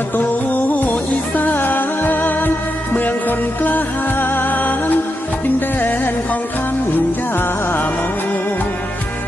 ประตูอีสาน เมืองคนกล้าหาญดินแดนของท่านยาโม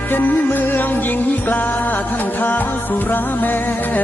เห็นเมืองยิ่งกล้าท่านท้าสุราแม่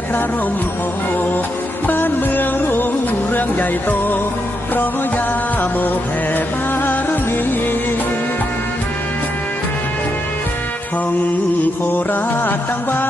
พระรมโพบ้านเมืองรุ่งเรื่องใหญ่โตเพราะยาโมแผ่บารมีท่องโคราชดังวา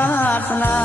สนา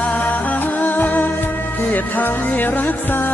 เทพไทยรักษา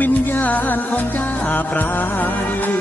วิญญาณของย่าปราณี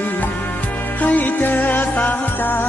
ให้เจอสาวเจ้า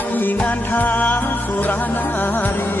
ที่งานท้าสุรานารี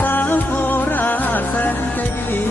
สาวโคราชแสนใจดี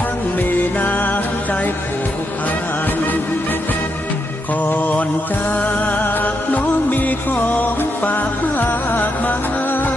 ทั้งเมีน้ำใจผูกพันก่อนจากน้องมีของฝากมากมา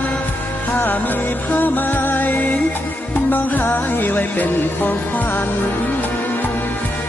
ยถ้ามีผ้าไหม น้องให้ไว้เป็นของขวัญ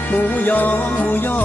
หมูยอหมูยอ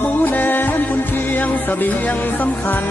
หมูแหนมคุณเชียงเสบียงสำคัญ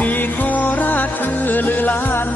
มีโคราชคือลือล้าน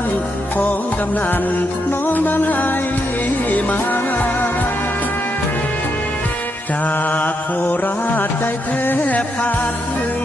ของกำนันน้องนั้นให้มา จากโคราชใจแทบขาดถึง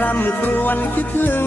ร่ำครวญคิดถึง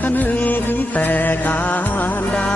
คนึงถึงแต่การดา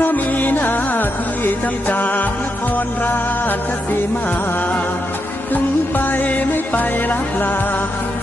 ราะมีหน้าที่จำจากนครราชสีมา ถึงไปไม่ไปลับลา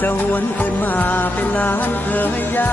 จะหวนขึ้นมาเป็นล้านเคยยา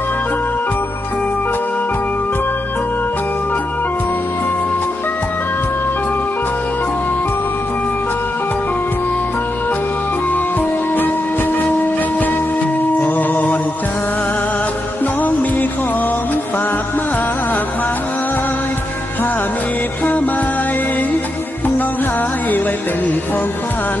องให้ไว้เป็นของขวัญ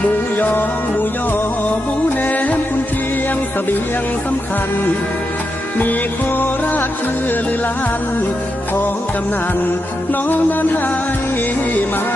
หมูยอหมูยอหมูแหนมคุณเชียงเสบียงสำคัญ มีโคราชชื่อลือล้านของกำนันน้องนั้นให้มา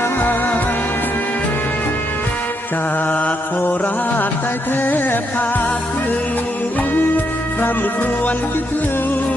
จากโคราชใจแทบขาดถึงร่ำครวญคิดถึง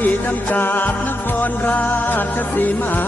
ที่จำจากนครราชสีมา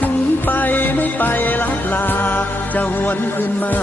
ถึงไปไม่ไปลับลา จะหวนขึ้นมา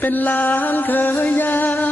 เป็นลางเคยยา